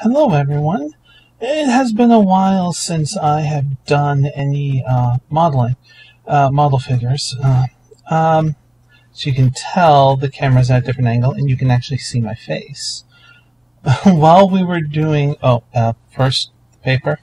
Hello, everyone. It has been a while since I have done any uh, modeling, uh, model figures. Uh, um, so you can tell the camera's at a different angle, and you can actually see my face. While we were doing, oh, uh, first paper,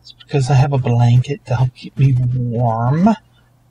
it's because I have a blanket to help keep me warm,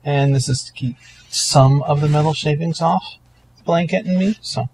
and this is to keep some of the metal shavings off the blanket and me. So,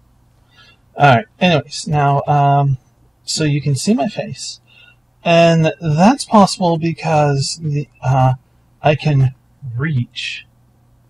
all right. Anyways, now, um, so you can see my face. And that's possible because the, uh, I can reach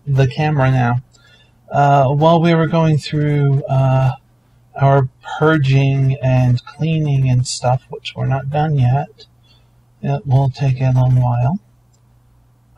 the camera now. Uh, while we were going through uh, our purging and cleaning and stuff, which we're not done yet, it will take a long while.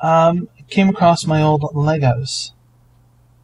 Um, came across my old Legos.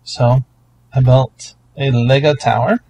So I built a Lego tower.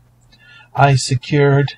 I secured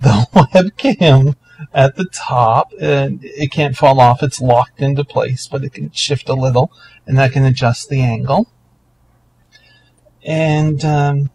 the webcam at the top and it can't fall off. It's locked into place, but it can shift a little and I can adjust the angle. And um,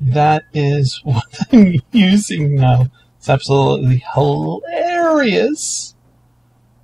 that is what I'm using now. It's absolutely hilarious.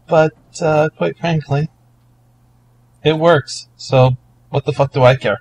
But uh, quite frankly, it works. So what the fuck do I care?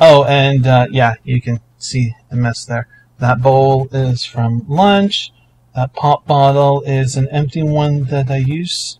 Oh, and uh, yeah, you can see the mess there. That bowl is from lunch. That pop bottle is an empty one that I use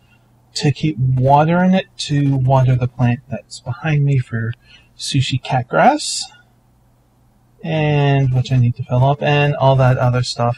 to keep water in it to water the plant that's behind me for sushi cat grass. And which I need to fill up and all that other stuff.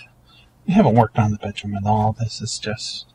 We haven't worked on the bedroom at all. This is just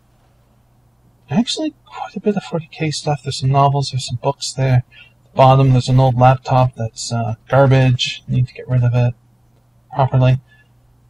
actually quite a bit of 40k stuff. There's some novels, there's some books there. At the bottom, there's an old laptop that's uh, garbage. Need to get rid of it properly.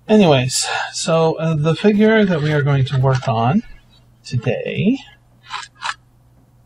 Anyways, so uh, the figure that we are going to work on today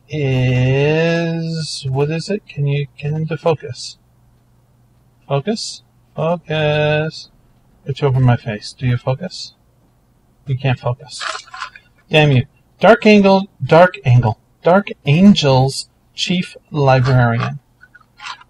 is what is it? Can you get into focus? Focus? Focus. It's over my face. Do you focus? You can't focus. Damn you. Dark Angle, Dark Angle, Dark Angel's Chief Librarian.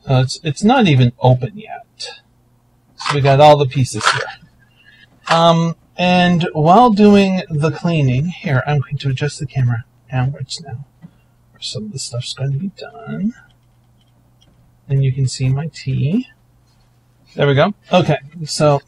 Uh, it's, it's not even open yet. So we got all the pieces here. Um, and while doing the cleaning, here, I'm going to adjust the camera downwards now, where some of the stuff's going to be done. And you can see my tea. There we go. Okay, so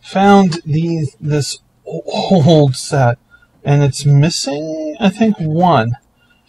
found these this old set, and it's missing, I think, one.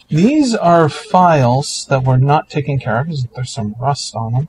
These are files that were not taken care of there's some rust on them,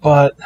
but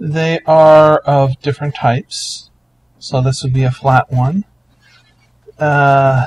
they are of different types. So this would be a flat one. Uh,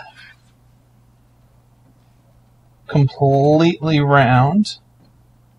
completely round.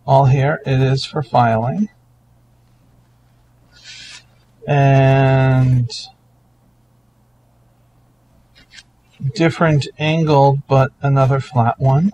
All here. It is for filing. And different angled, but another flat one.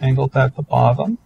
Angled at the bottom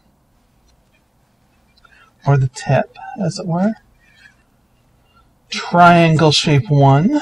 or the tip, as it were. Triangle shape one.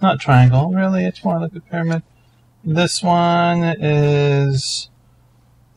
Not triangle, really, it's more like a pyramid. This one is,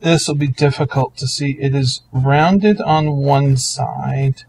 this will be difficult to see. It is rounded on one side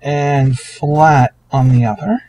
and flat on the other.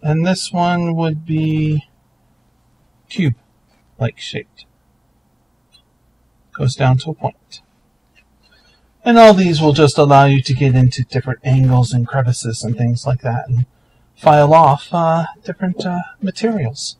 And this one would be cube like shaped. Goes down to a point. And all these will just allow you to get into different angles and crevices and things like that and file off uh, different uh, materials.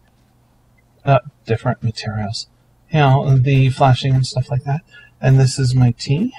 Uh, different materials. You know, the flashing and stuff like that. And this is my tea.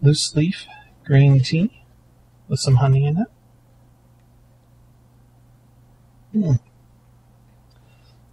Loose leaf green tea with some honey in it. Hmm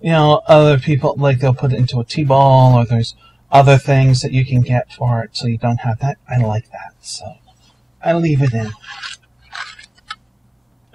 you know, other people, like they'll put it into a tea ball or there's other things that you can get for it so you don't have that. I like that, so I leave it in.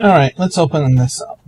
Alright, let's open this up.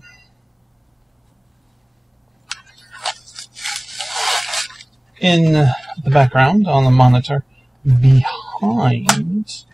In the background on the monitor behind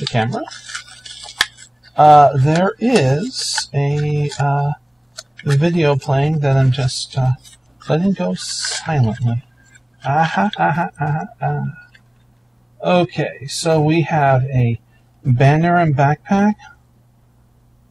the camera, uh, there is a uh, the video playing that I'm just uh, letting go silently. Aha, aha, aha, aha. Okay, so we have a banner and backpack,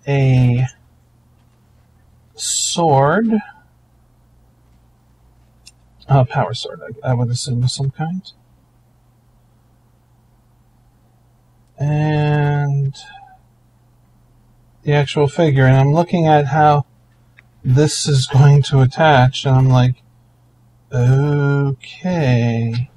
a sword, a power sword, I, I would assume of some kind. And the actual figure, and I'm looking at how this is going to attach, and I'm like, okay.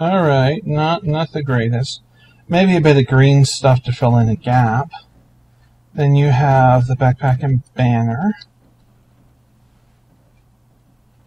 Alright, not not the greatest. Maybe a bit of green stuff to fill in a gap. Then you have the backpack and banner.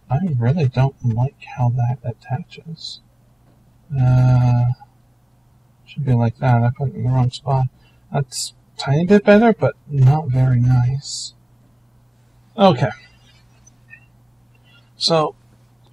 I really don't like how that attaches. Uh, should be like that. I put it in the wrong spot. That's tiny bit better, but not very nice. Okay. So,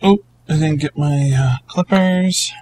oh, I didn't get my uh, clippers.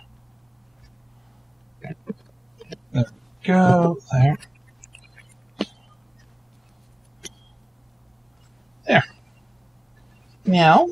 There we go. There. There. Now,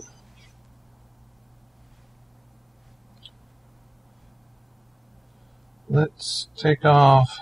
let's take off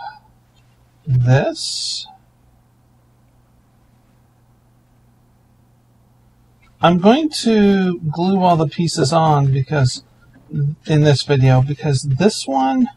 this. I'm going to glue all the pieces on because in this video because this one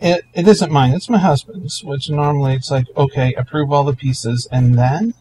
it, it isn't mine it's my husband's which normally it's like okay approve all the pieces and then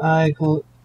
I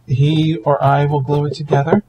he or I will glue it together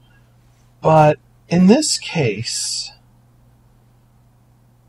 but in this case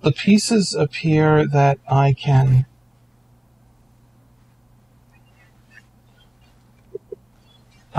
the pieces appear that I can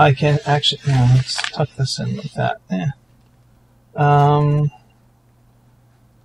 I can actually, yeah, let's tuck this in like that. Yeah. Um,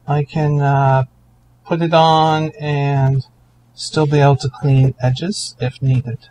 I can uh, put it on and still be able to clean edges if needed.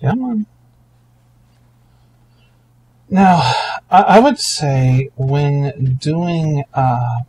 Come on. Now, I, I would say when doing uh,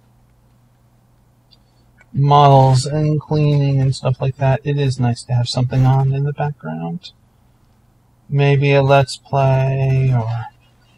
models and cleaning and stuff like that, it is nice to have something on in the background. Maybe a let's play or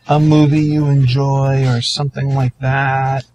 a movie you enjoy or something like that.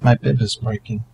My bib is breaking.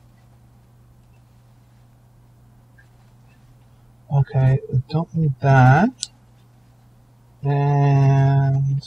Okay, don't need that. And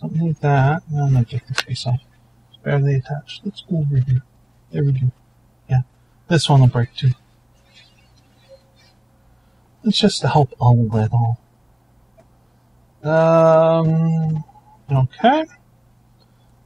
Don't need that. No, no, take this piece off. It's barely attached. Let's go over here. There we go. Yeah. This one will break too. It's just to help a little. Um, okay.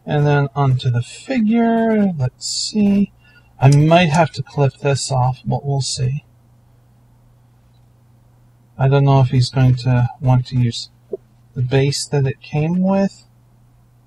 And then onto the figure. Let's see. I might have to clip this off, but we'll see. I don't know if he's going to want to use the base that it came with,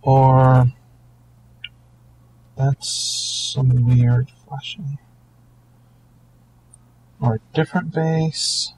or that's some weird flashing. Or a different base.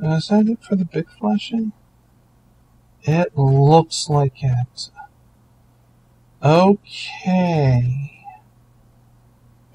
Is that it for the big flashing? It looks like it. Okay.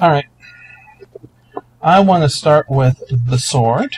Alright. I want to start with the sword.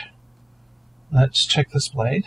Let's check this blade.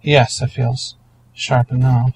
Yes, it feels sharp enough.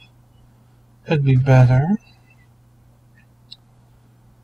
Could be better.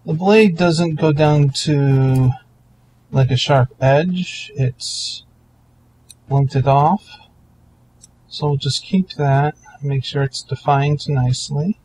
The blade doesn't go down to like a sharp edge. It's blunted off. So we'll just keep that. Make sure it's defined nicely.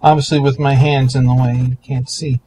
Obviously, with my hands in the way, you can't see.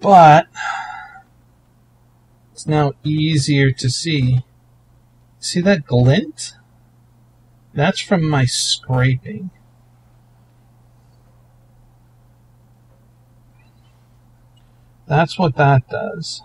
But it's now easier to see. See that glint? That's from my scraping. That's what that does.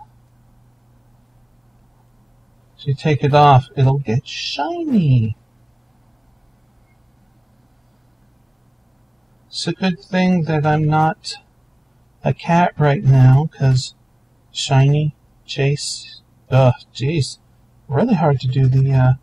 So you take it off, it'll get shiny. It's a good thing that I'm not a cat right now because shiny chase. Ugh, jeez, really hard to do the uh,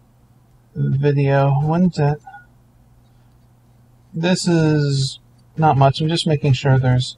video. When's it? This is not much. I'm just making sure there's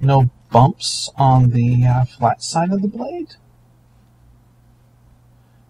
no bumps on the uh, flat side of the blade.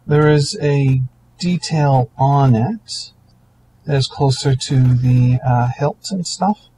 There is a detail on it that is closer to the uh, hilt and stuff.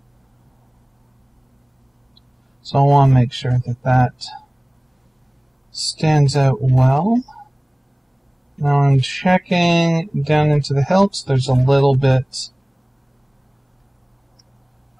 So I want to make sure that that stands out well. Now I'm checking down into the hilts. There's a little bit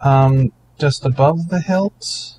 um, just above the hilt.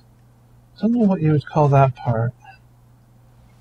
I don't know what you would call that part.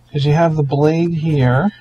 Because you have the blade here.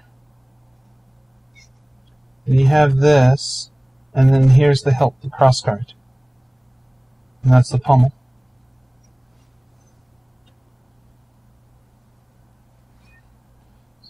And you have this. And then here's the hilt, the crossguard. And that's the pommel.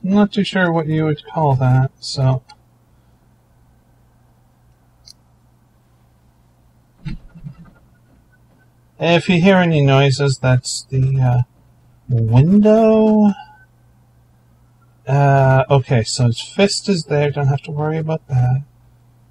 I'm not too sure what you would call that, so. If you hear any noises, that's the uh, window. Uh, okay, so its fist is there, don't have to worry about that.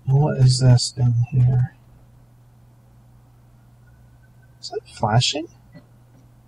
What is this down here? Is that flashing?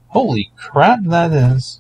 Holy crap, that is.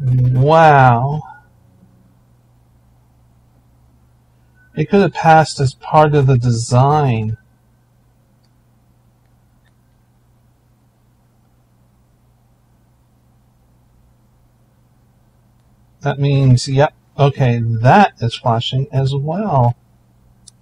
Wow. It could have passed as part of the design. That means, yep, okay, that is flashing as well.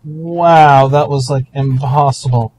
Wow, that was like impossible.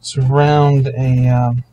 It's around a. Um,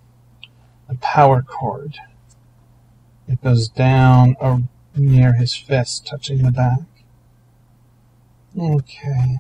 a power cord. It goes down or near his fist, touching the back. Okay.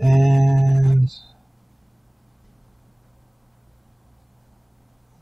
And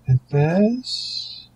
at this.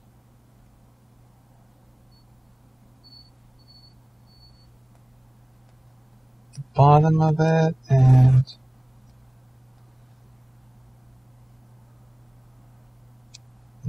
The bottom of it and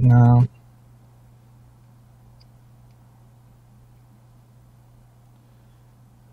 No.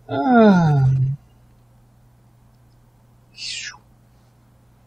Ah.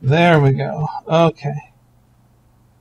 There we go. Okay.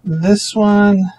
This one,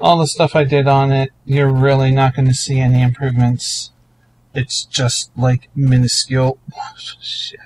all the stuff I did on it, you're really not going to see any improvements. It's just like minuscule. Shit.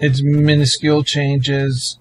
It's minuscule changes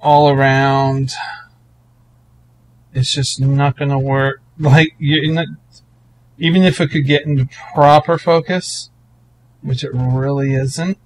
all around. It's just not going to work. Like, not, even if it could get into proper focus, which it really isn't,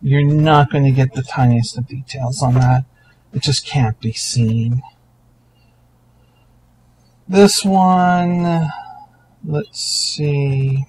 you're not going to get the tiniest of details on that. It just can't be seen. This one, let's see.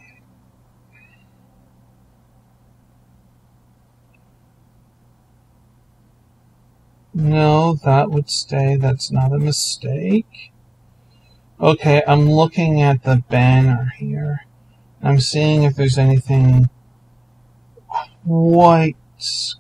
No, that would stay. That's not a mistake. Okay, I'm looking at the banner here. I'm seeing if there's anything quite,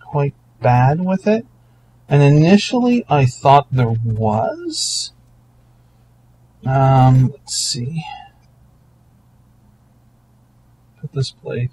quite bad with it. And initially I thought there was. Um, let's see. Put this blade.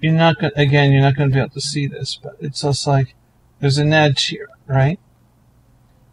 You're not gonna, again, you're not gonna be able to see this, but it's just like, there's an edge here, right?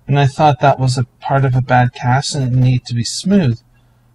And I thought that was a part of a bad cast and it needed to be smooth.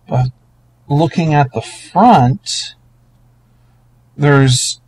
But looking at the front, there's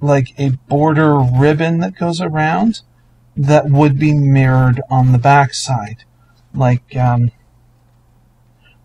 like a border ribbon that goes around that would be mirrored on the back side, like um,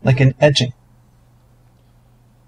like an edging.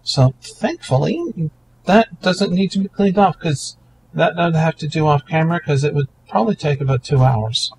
So thankfully, that doesn't need to be cleaned off because that I'd have to do off camera because it would probably take about two hours.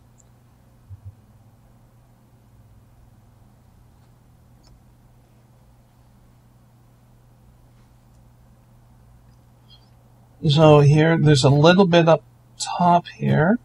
So here, there's a little bit up top here.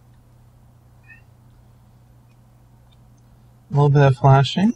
A little bit of flashing.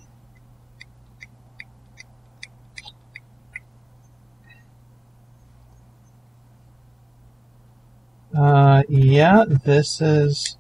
Yeah, this is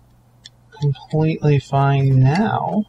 completely fine now.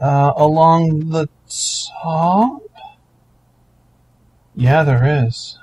Uh, along the top? Yeah, there is.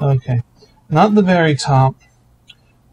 Okay. Not the very top,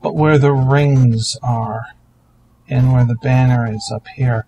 but where the rings are and where the banner is up here.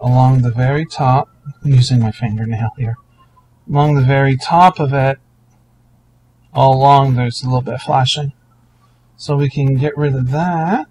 Along the very top, I'm using my fingernail here. Along the very top of it, all along there's a little bit of flashing. So we can get rid of that.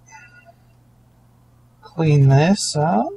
Clean this up.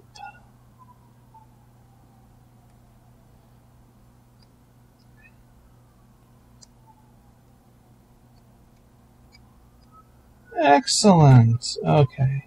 Excellent. Okay.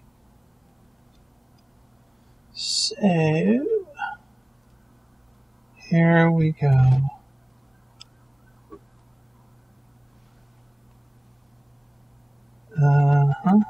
So, here we go. Uh-huh.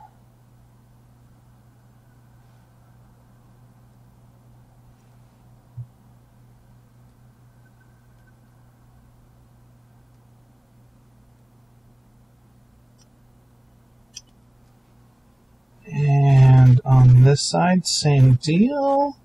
And on this side, same deal.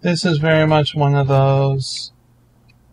This is very much one of those,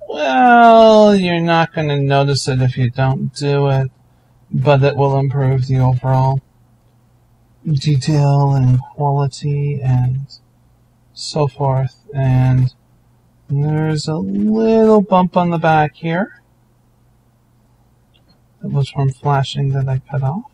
well, you're not going to notice it if you don't do it, but it will improve the overall detail and quality and so forth. And there's a little bump on the back here. That was from flashing that I cut off.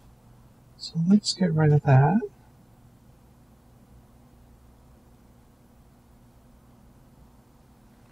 So let's get rid of that.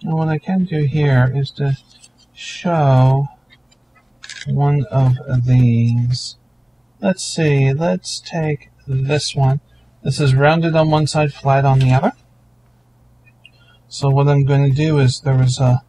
And what I can do here is to show one of these. Let's see, let's take this one. This is rounded on one side, flat on the other. So what I'm going to do is there is a, a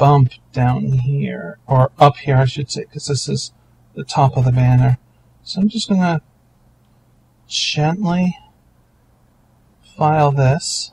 bump down here, or up here I should say, because this is the top of the banner. So I'm just going to gently file this.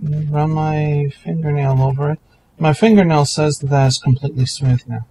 Run my fingernail over it. My fingernail says that that is completely smooth now.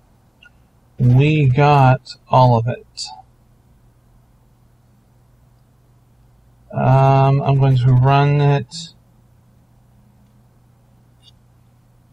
We got all of it. Um, I'm going to run it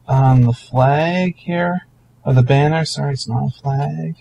on the flag here, or the banner. Sorry, it's not a flag.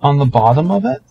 On the bottom of it.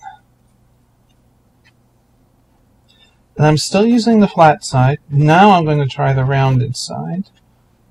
And I'm still using the flat side. Now I'm going to try the rounded side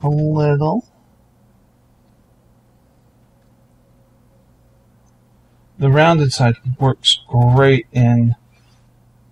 a little. The rounded side works great in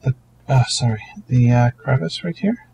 the, uh, sorry, the uh, crevice right here.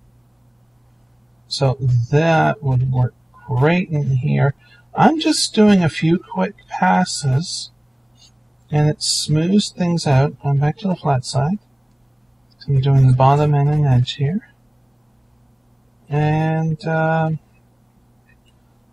So that would work great in here. I'm just doing a few quick passes and it smooths things out. Going back to the flat side. So I'm doing the bottom and an edge here. And uh,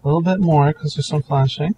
a little bit more because there's some flashing.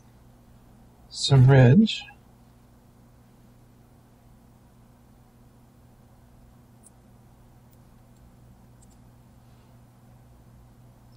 Some ridge.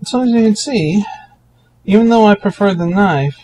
So as you can see, even though I prefer the knife,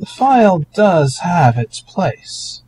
the file does have its place.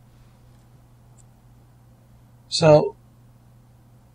So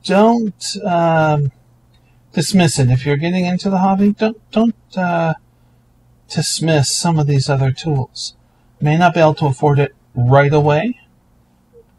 don't um, dismiss it. If you're getting into the hobby, don't don't uh, dismiss some of these other tools. may not be able to afford it right away.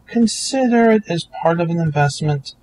Consider it as part of an investment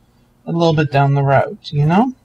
a little bit down the road, you know?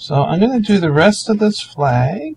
So I'm going to do the rest of this flag.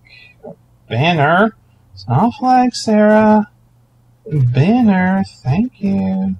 Banner. It's not flag, Sara. Banner, thank you.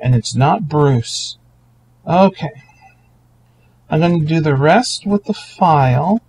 And it's not Bruce. Okay. I'm going to do the rest with the file.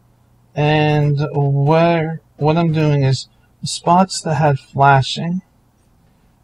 And where what I'm doing is the spots that had flashing.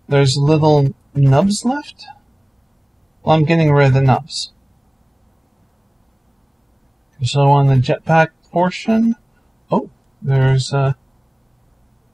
There's little nubs left. Well, I'm getting rid of the nubs. So on the jetpack portion, oh, there's a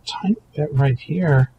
tiny bit right here.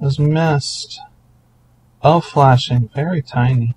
Was missed. Oh, flashing, very tiny.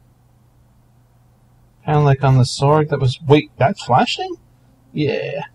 Kind of like on the sword that was. Wait, that's flashing? Yeah,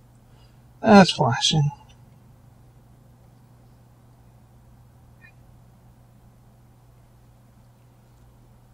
that's flashing.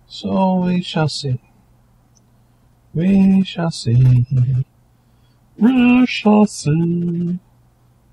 So we shall see. We shall see. We shall see.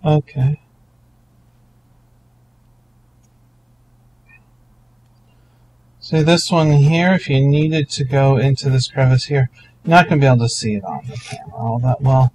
Okay. See this one here, if you needed to go into this crevice here, you're not going to be able to see it on the camera all that well.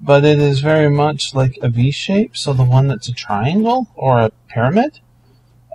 But it is very much like a V shape, so the one that's a triangle or a pyramid,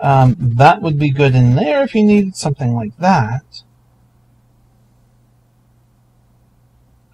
um, that would be good in there if you needed something like that.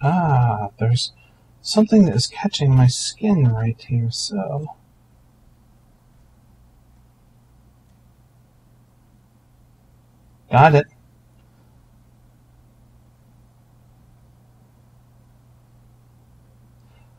Ah, there's something that is catching my skin right here, so. Got it.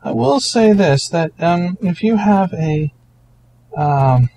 I will say this that um, if you have a um,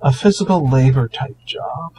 a physical labor type job,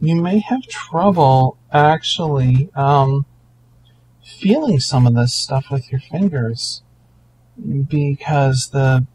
you may have trouble actually um, feeling some of this stuff with your fingers because the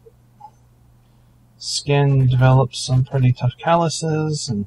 skin develops some pretty tough calluses and,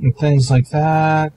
and things like that.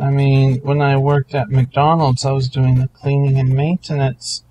I mean, when I worked at McDonald's, I was doing the cleaning and maintenance,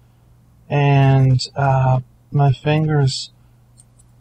and uh, my fingers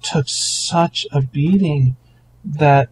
took such a beating that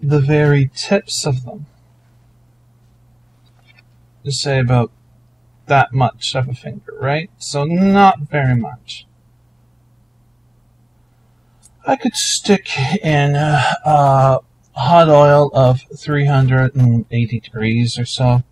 the very tips of them. To say about that much of a finger, right? So not very much. I could stick in uh, hot oil of 380 degrees or so.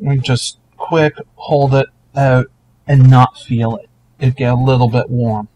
And just quick hold it out and not feel it. It get a little bit warm.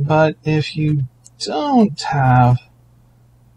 But if you don't have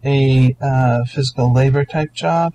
a uh, physical labor type job,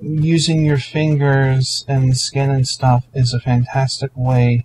using your fingers and skin and stuff is a fantastic way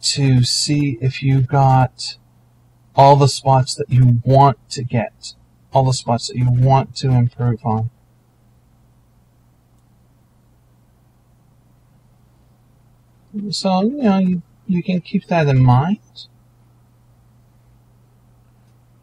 to see if you got all the spots that you want to get, all the spots that you want to improve on. So, you know, you, you can keep that in mind.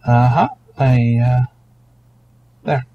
Uh-huh. I, uh, there.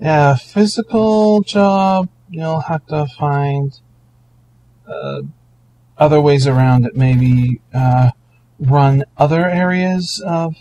Yeah, physical job, you'll have to find uh, other ways around it. Maybe uh, run other areas of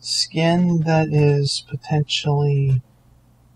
skin that is potentially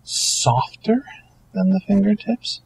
softer than the fingertips.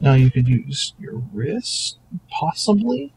Now you could use your wrist, possibly.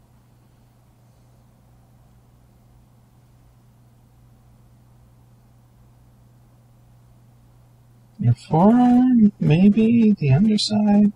Your forearm, maybe the underside.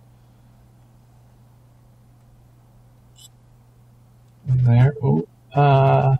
There. Oh, uh,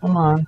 come on.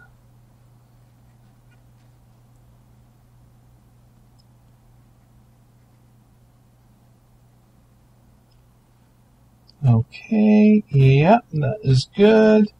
Okay, yep, that is good.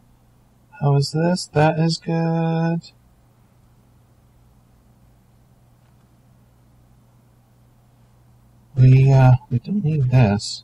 How is this? That is good. We, uh, we don't need this.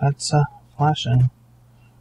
That's, uh, flashing.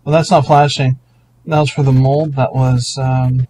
Well, that's not flashing. That was for the mold that was, um,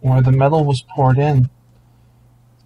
where the metal was poured in.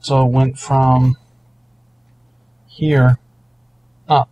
So it went from here up.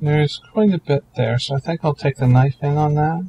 There's quite a bit there, so I think I'll take the knife in on that.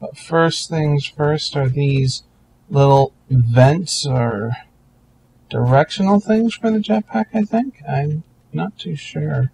But first things first are these little vents or directional things for the jetpack, I think. I'm not too sure.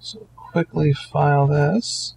So quickly file this.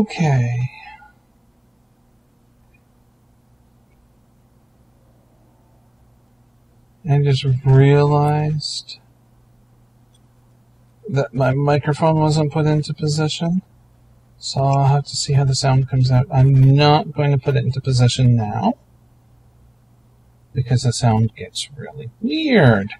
Okay. I just realized that my microphone wasn't put into position. So I'll have to see how the sound comes out. I'm not going to put it into position now because the sound gets really weird.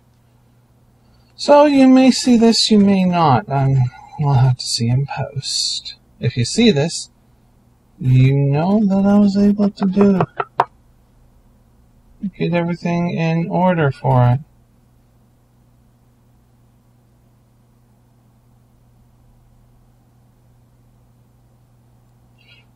So you may see this, you may not. Um, we'll have to see in post. If you see this, you know that I was able to do get everything in order for it.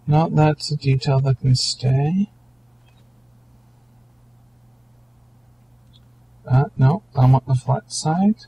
No, that's a detail that can stay. Uh, no, I want the flat side.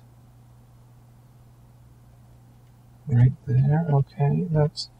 Right there, okay, that's,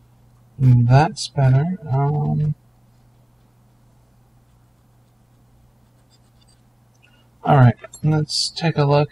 that's better. Um, Alright, let's take a look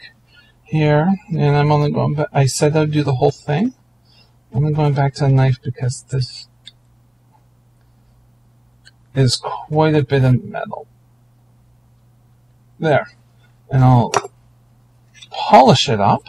here. And I'm only going back. I said I'd do the whole thing. I'm going back to the knife because this is quite a bit of metal. There. And I'll polish it up.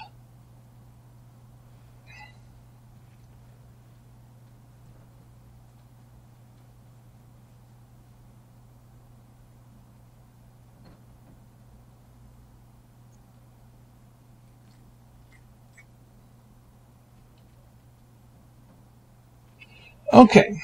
Okay.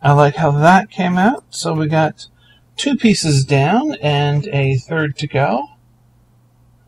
I like how that came out. So we got two pieces down and a third to go.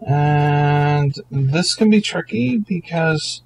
And this can be tricky because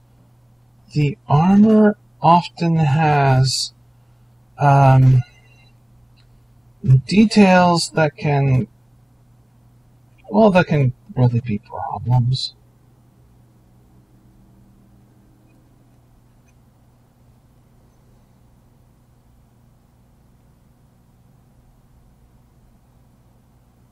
the armor often has um, details that can, well, that can really be problems.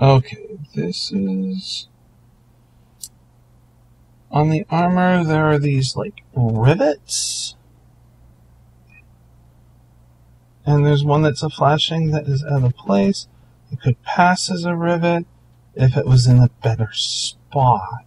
Okay, this is... On the armor, there are these, like, rivets. And there's one that's a flashing that is out of place. It could pass as a rivet if it was in a better spot.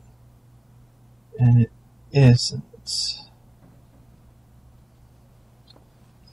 And it isn't. Let's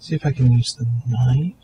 see if I can use the knife.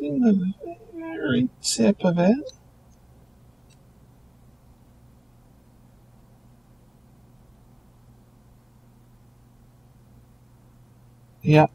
Using the very tip of it. Yep.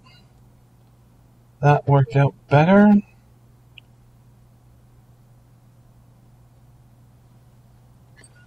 That worked out better.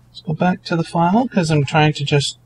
Let's go back to the file because I'm trying to just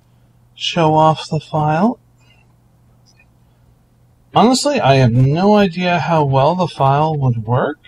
show off the file Honestly, I have no idea how well the file would work.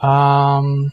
Um,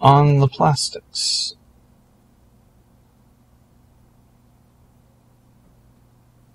on the plastics.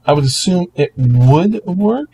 I would assume it would work,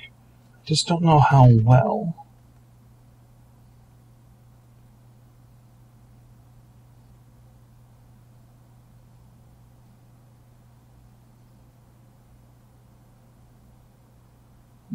just don't know how well.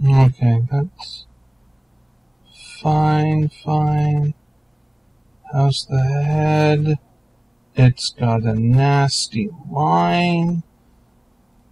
Okay, that's fine, fine. How's the head? It's got a nasty line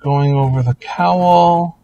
going over the cowl.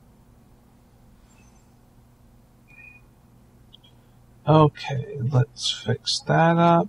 Okay, let's fix that up.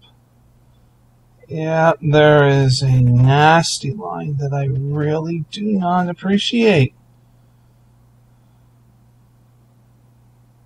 Yeah, there is a nasty line that I really do not appreciate.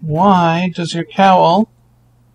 Why does your cowl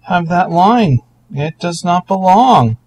have that line? It does not belong.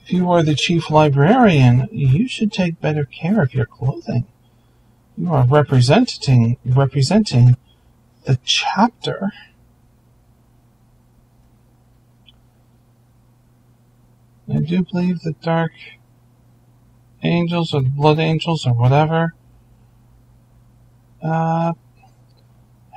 If you are the chief librarian, you should take better care of your clothing. You are representing representing the chapter. I do believe the dark angels or blood angels or whatever uh,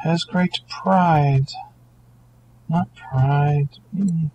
has great pride Not pride. Mm.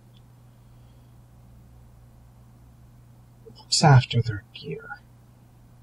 Looks after their gear.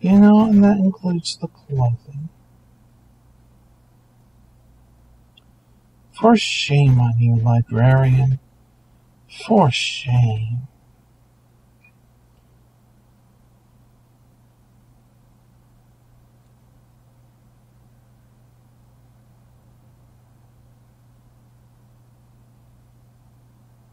You know, and that includes the clothing. For shame on you, librarian. For shame.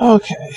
Okay.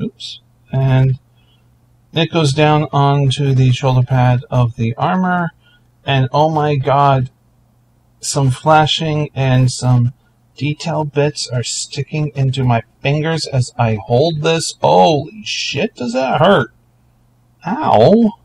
Oops. And it goes down onto the shoulder pad of the armor. And oh my god, some flashing and some detail bits are sticking into my fingers as I hold this. Holy shit, does that hurt? Ow.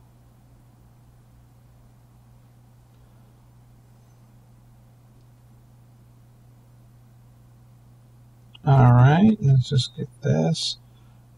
Alright, let's just get this.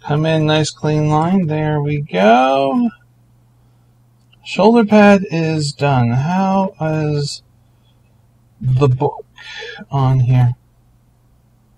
Come in, nice clean line. There we go. Shoulder pad is done. How is the book on here?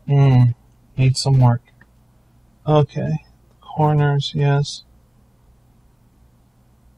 Hmm, needs some work. Okay, corners, yes.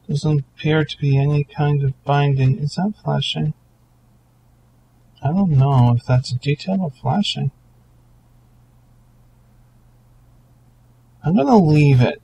Doesn't appear to be any kind of binding. Is that flashing? I don't know if that's a detail or flashing. I'm to leave it.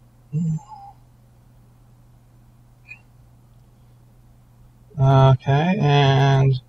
Okay, and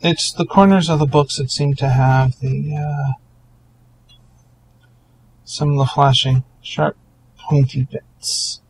it's the corners of the books that seem to have the uh, some of the flashing, sharp, pointy bits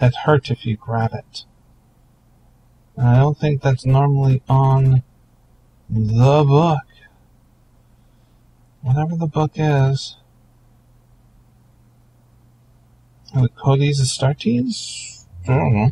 that hurt if you grab it. And I don't think that's normally on the book. Whatever the book is. The Codex Astartes? I don't know.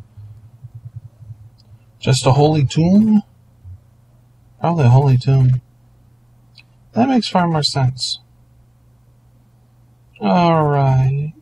Just a holy tomb? Probably a holy tomb. That makes far more sense. Alright.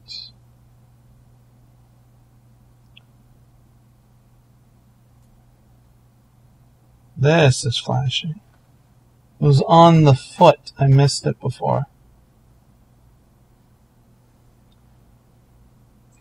This is flashing. It was on the foot. I missed it before.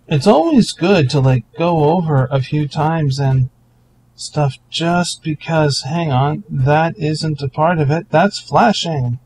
It's always good to like go over a few times and stuff just because hang on that isn't a part of it. That's flashing.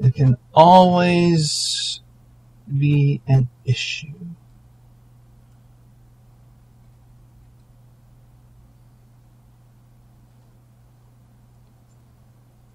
It can always be an issue.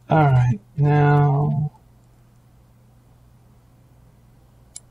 All right now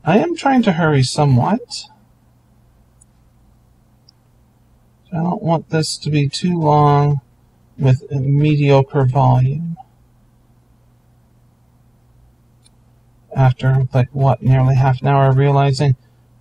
I am trying to hurry somewhat I don't want this to be too long with mediocre volume. After, like, what, nearly half an hour realizing,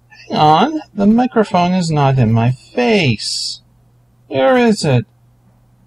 hang on, the microphone is not in my face. Where is it?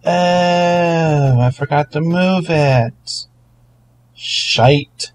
Oh, I forgot to move it. Shite.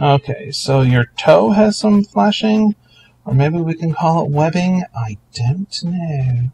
Okay, so your toe has some flashing or maybe we can call it webbing. I don't know.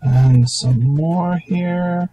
And some more here.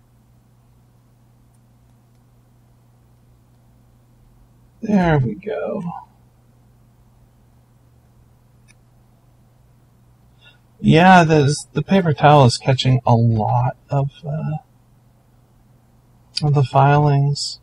There we go. Yeah, the the paper towel is catching a lot of uh, the filings.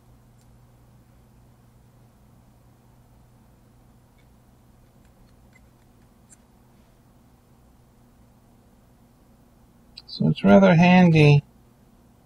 So it's rather handy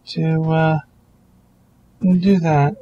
to uh, do that.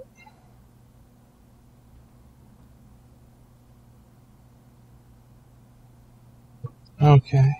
Okay.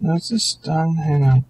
Now is this done? Hang on.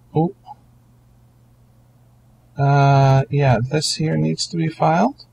Uh, yeah, this here needs to be filed.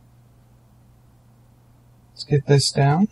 Let's get this down.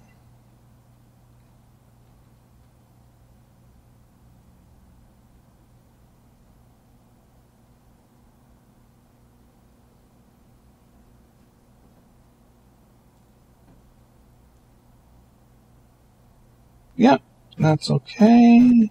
Yep, that's okay.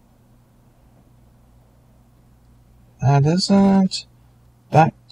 That isn't.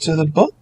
To the book.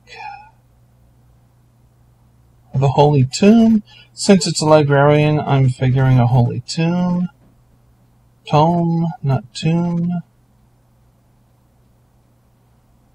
The Holy Tomb. Since it's a librarian, I'm figuring a Holy Tomb. Tome, not tomb.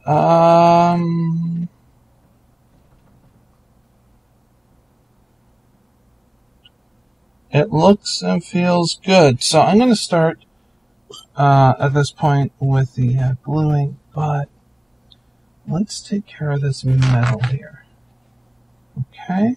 Um. It looks and feels good. So I'm going to start uh, at this point with the uh, gluing, but let's take care of this metal here. Okay.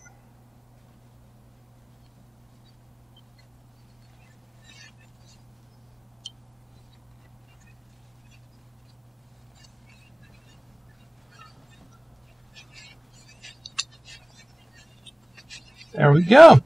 There we go.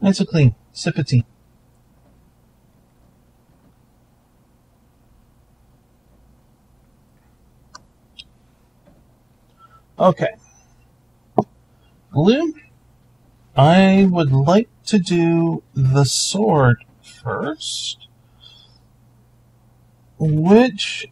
Nice and clean. Sippity. Okay. Glue. I would like to do the sword first, which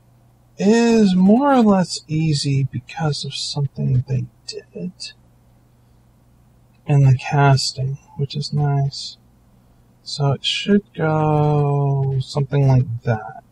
is more or less easy because of something they did in the casting, which is nice. So it should go something like that.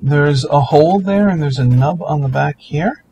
There's a hole there and there's a nub on the back here.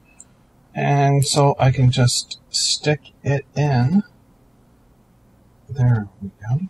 And so I can just stick it in. There we go.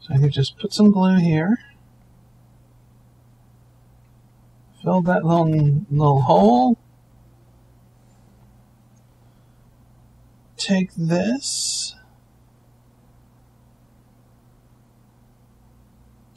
So I can just put some glue here. Fill that little, little hole. Take this.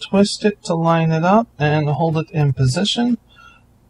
Twist it to line it up and hold it in position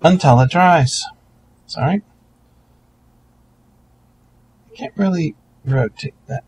until it dries. Sorry. I can't really rotate that.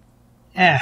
Eh.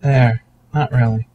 There. Not really.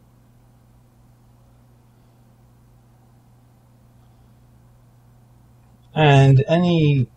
And any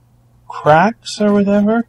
cracks or whatever,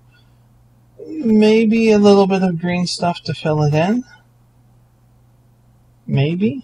maybe a little bit of green stuff to fill it in. Maybe.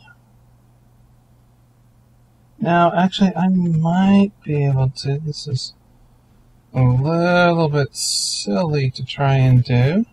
Now, actually, I might be able to. This is a little bit silly to try and do.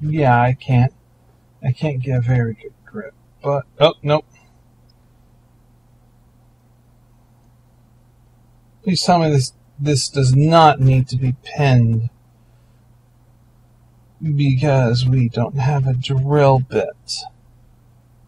Yeah, I can't. I can't get a very good grip. But, oh, nope. Please tell me this, this does not need to be pinned. Because we don't have a drill bit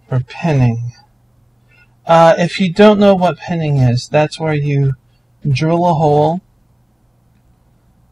for pinning. Uh, if you don't know what pinning is, that's where you drill a hole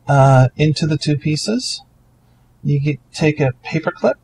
uh, into the two pieces you could take a paper clip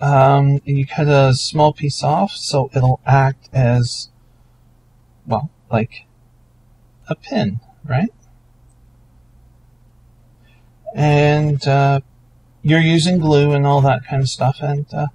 um, and you cut a small piece off so it'll act as, well, like a pin, right? And uh, you're using glue and all that kind of stuff, and uh,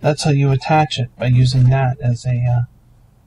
that's how you attach it by using that as a uh,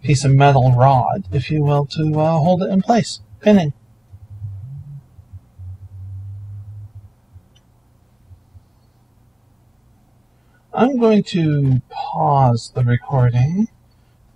piece of metal rod, if you will, to uh, hold it in place, pinning. I'm going to pause the recording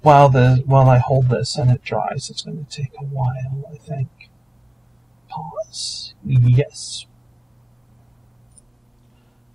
while the while I hold this and it dries. It's going to take a while, I think. Pause. Yes.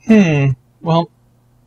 Hmm. Well,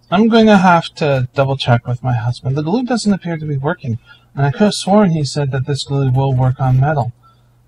I'm going to have to double check with my husband. The glue doesn't appear to be working, and I could have sworn he said that this glue will work on metal.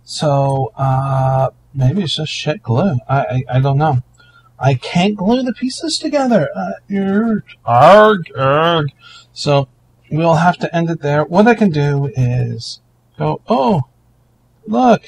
So, uh, maybe it's just shit glue. I, I, I don't know. I can't glue the pieces together. Uh, arg. So we'll have to end it there. What I can do is go, oh, look.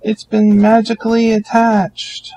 It's been magically attached.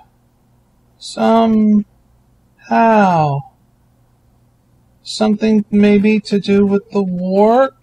Somehow. Something maybe to do with the warp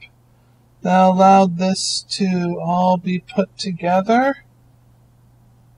that allowed this to all be put together.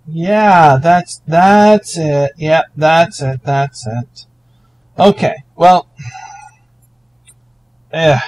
Yeah, that's that's it. Yeah, that's it. That's it. Okay. Well, yeah,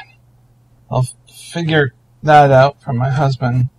I'll figure that out from my husband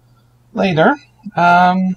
later. Um,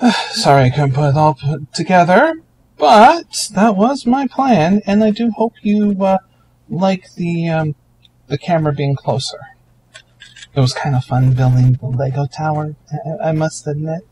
sorry I couldn't put it all put together, but that was my plan, and I do hope you uh, like the um, the camera being closer. It was kind of fun building the Lego tower, I must admit.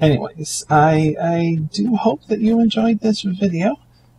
Anyways, I I do hope that you enjoyed this video.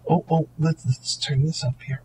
Oh, oh, let's, let's turn this up here.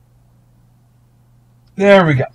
There we go.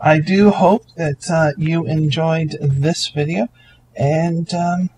I do hope that uh, you enjoyed this video, and um,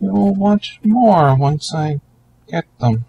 you'll watch more once I get them.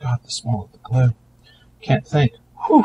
God, the smell of the glue. Can't think. Whew.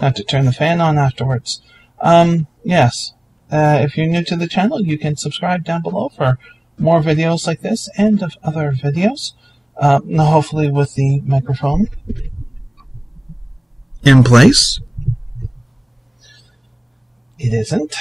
Have to turn the fan on afterwards. Um, yes. Uh, if you're new to the channel, you can subscribe down below for more videos like this and of other videos. Uh, hopefully with the microphone in place. It isn't.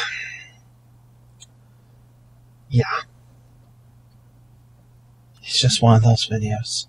Yeah. It's just one of those videos.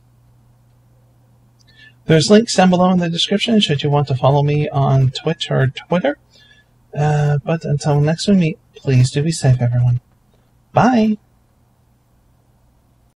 There's links down below in the description should you want to follow me on Twitch or Twitter. Uh, but until next we meet, please do be safe, everyone. Bye.